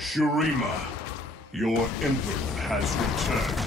Shurima, your Emperor has returned.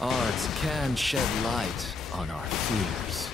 Arts can shed light on our fears.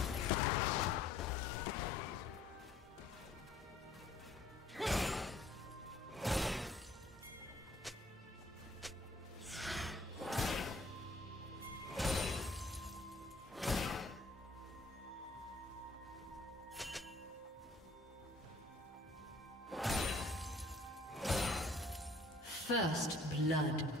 Blood.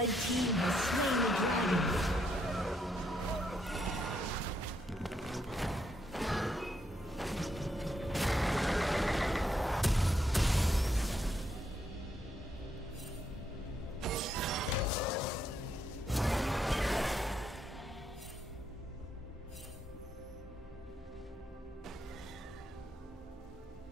Red team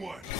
one.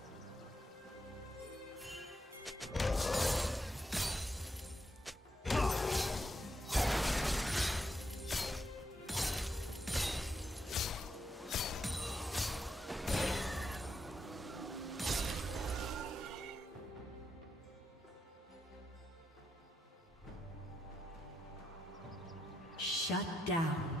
Shut down.